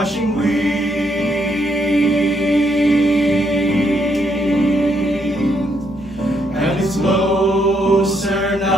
wind, and it's closer now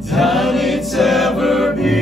than it's ever been.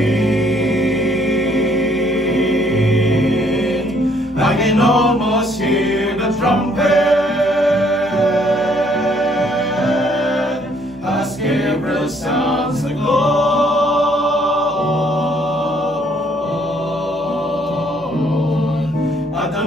I can almost hear the trumpet.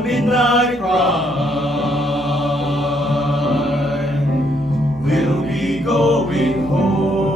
Midnight cry. We'll be going home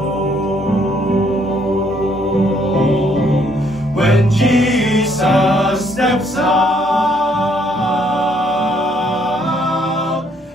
when Jesus steps out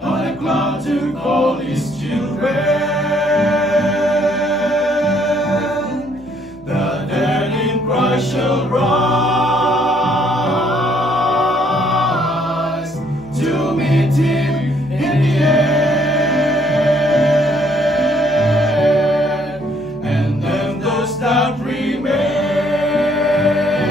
on a cloud to call his children. The dead in Christ shall rise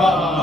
midnight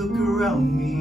look around me,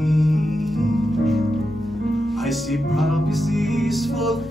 I see prophecies fulfilled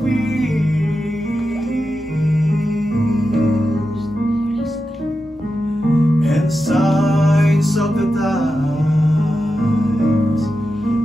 and signs of the times.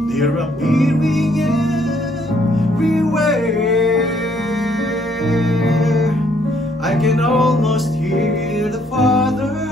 They're appearing everywhere. I can almost hear the Father.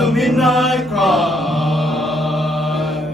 The midnight cry,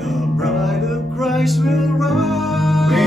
the bride of Christ will rise. We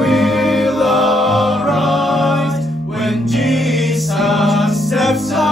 will arise when Jesus steps out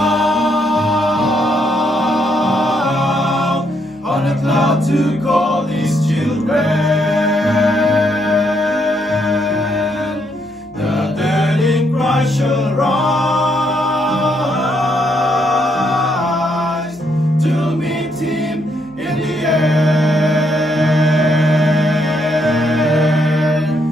on a cloud to call his children.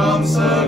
Jesus comes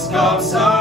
Moskowska.